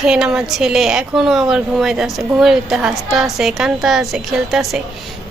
দেখেন আমার ছেলে, এখনও আবার ঘুমাইতে আছে ঘুমের ভিতরে হাসতে আছে কানতে আছে খেলতে আছে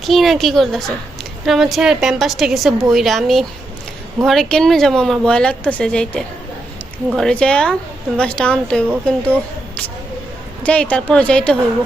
কি না কি করতেছে? আমার ছেলের প্যাম্পাসটা গেছে বইরা। আমি ঘরে কেমনে যাব? আমার ভয় লাগতেছে যাইতে। ঘরে যাইয়া প্যাম্পাসটা আনতে হইব, কিন্তু যাই, তারপরে যাইতে হইব।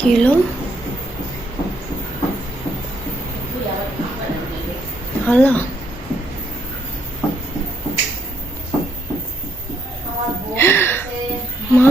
কি আল্লাহ মা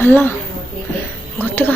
আল্লাহ ঘর থেকে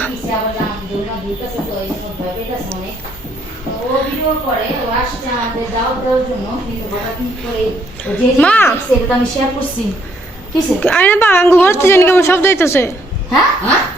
মা! আরে বা আঙ্গু ঘরতে জানি কেমন শব্দ হইতেছে। হ্যাঁ?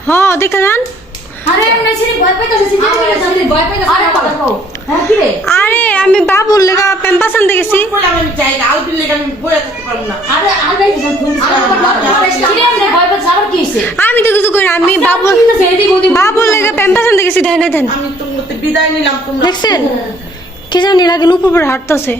হ্যাঁ দেখে যান আরে এমনি ছিলি ভয় পাইতাছিস তুই ভয় পাইতাছিস আরে কথা কও হ্যাঁ কি রে? আরে আমি বাবুর লেগা প্যাম্পাস আনতে গেছি আমি চাই না আউটির লেগে আমি বয়ে থাকতে পারব না। আরে আরে যখন ফোন কি রে ভয় পাইছিস আবার কি হইছে আমি তো কিছু করি না, আমি বাবু বাবুর লেগে প্যাম্পাস আনতে গেছি দেন দেন আমি তোমাকে বিদায় নিলাম তোমরা দেখছেন? কে জানি লাগে উপর উপরে হাঁটতেছে।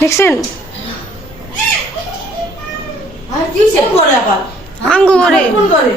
দেখছেন? আর কি কোন করে আবার? আঙ্গু করে কোন করে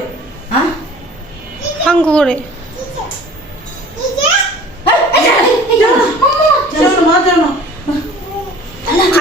আঙ্গু করে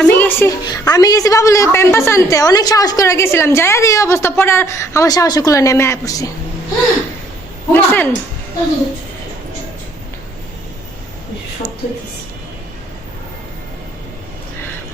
আমি গেছি আমি গেছি বাবু লেগে প্যাম্পাস আনতে। অনেক সাহস করে গেছিলাম। দিয়ে এই অবস্থা, পরে আর আমার সাহস কুলে নেমে আয় পড়ছি। হইতেছে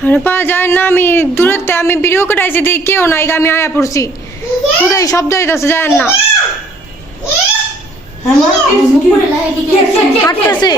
আরে পা, যায় না, আমি দূরত্বে, আমি ভিডিও করে আইছি দেখি কেউ নাই, আমি আয়া পড়ছি। কোথায় শব্দ হইতাছে যায় না। হাঁটতেছে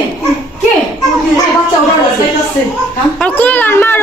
আর মা আর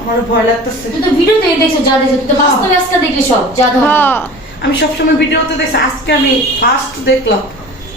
আমার ভয় লাগতেছে তুই তো ভিডিওতে দেখছ যা দেখছ তুই তো বাস্তবে আজকে দেখলি সব যা হ্যাঁ। আমি সবসময় ভিডিওতে দেখছি আজকে আমি ফার্স্ট দেখলাম।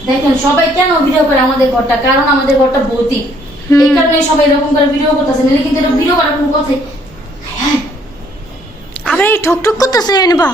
দেখেন সবাই কেন ভিডিও করে আমাদের ঘরটা? কারণ আমাদের ঘরটা ভৌতিক। এই কারণে সবাই এরকম করে ভিডিও করতেছে নাহলে কিন্তু এটা ভিডিও করার কোনো কথা আবার এই ঠক ঠক করতেছে এনে বা।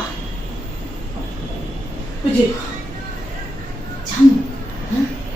বুঝি জানো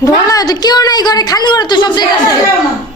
ধরলা তো কেউ নাই ঘরে খালি ঘরে তো সব জায়গা আছে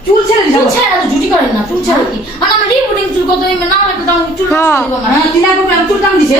চুল ছেড়ে চুল ছেড়ে না জুটি করেন না চুল ছেড়ে কি? আর আমার রিপোর্টিং চুল কত এমনি না লাগতো আমি চুল হ্যাঁ। ছেড়ে দেবো আমার হ্যাঁ, তিন লাখ রুপি আমি চুল টান দিছে।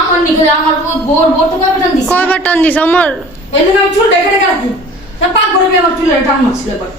আমার নিকলে আমার বোর বোর তো কয়টা দিছে? কয়বার টান দিস আমার? এই জন্য আমি চুল ডেকে ডেকে রাখি তা পাক করে আমি আমার চুলের টান মারছিল এবার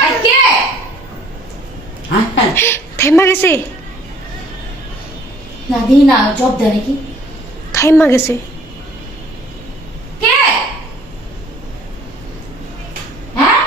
আর কে? হ্যাঁ হ্যাঁ। থাইমা গেছে। না দিই না জব দেয় নাকি থাইমা গেছে কে হ্যাঁ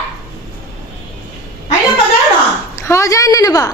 আইনা পা না হ যায় না নেবা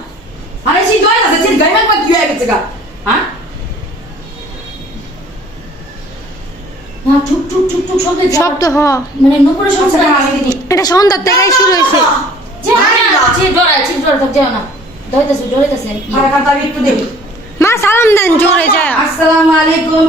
আরে সেই দয় আছে সেই গাইমান মত কি হয়ে গেছে গা হ্যাঁ না টুক টুক টুক টুক শব্দ শব্দ হ মানে নপুরে শব্দ আচ্ছা? এটা সন্ধ্যার থেকেই শুরু হয়েছে যে না ডরায় যে ডরায় থাক যাও না ডরাইতেছে ডরাইতেছে আরে কাটা একটু দেখি মা সালাম দেন জোরে যায়। আসসালামু আলাইকুম।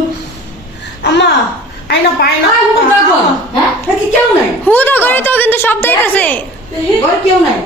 আম্মা আইনা পায় না আয় হুকুম দেখো হ্যাঁ? কি কেউ নাই? হু তো করে তো কিন্তু শব্দ হইতাছে ঘর কেউ নাই।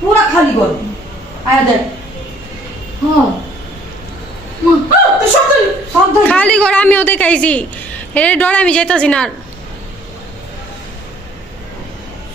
পুরা খালি ঘর। আয় দেখ। হ্যাঁ। খালি। ঘর আমিও দেখাইছি। এর ডর আমি যেতেছি না আর।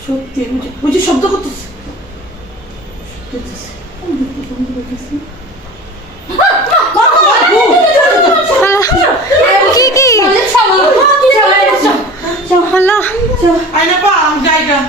সত্যি বুঝি শব্দ করতেছে কি কি আল্লাহ আইনা পা আমি জায়গা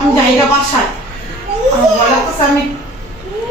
আমি জায়গা বাসায় আমার ভয় লাগতেছে আমি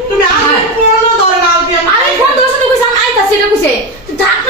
তুমি আগে ফোনও ধরে না আলবি আমি আরে ফোন দোষ তো কইছ আমি আইতাছি রে কইছে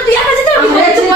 তুই না। একা যেতে পারবি আরে, তুই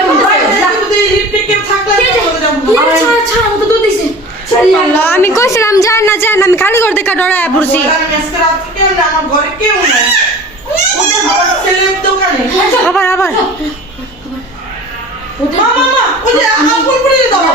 তুই লিপস্টিক থাকলে আমি ছাড় তো কইছিলাম যায় না যায় না আমি খালি ঘর দেখা ডরায় পড়ছি না ঘরে আবার আবার।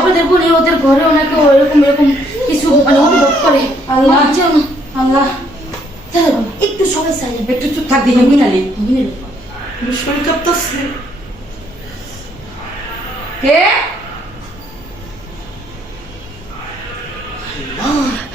ওদের বলি ওদের ঘরে অনেকে এরকম এরকম কিছু মানে অনুভব করে। আল্লাহ। না আল্লাহ। একটু সবাই সাইলেন্ট। একটু চুপ থাক দেখি মিনালি। শরীর কাঁপতেছে। কে?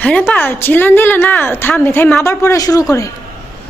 হ্যাঁ পা চিল্লান দিলে না থামে থাই আবার পরে শুরু করে।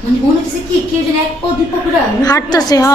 মানে মনে হচ্ছে কি কেউ যেন এক পা দুই পা করে হাঁটতেছে হ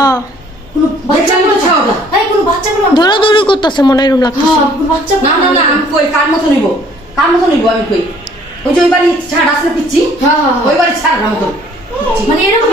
কোনো বাচ্চা দেখলাম তো এই কোনো বাচ্চা গুলো দৌড়াদৌড়ি করতেছে মনে হয় এরকম লাগতেছে। কোনো বাচ্চা না না না আমি কই কার মতো নিব? কার মতো নিব আমি কই? ওই যে ওই বাড়ি ছাড় আসলে পিচ্ছি। ওই বাড়ি ছাড় না মতো মানে এরকম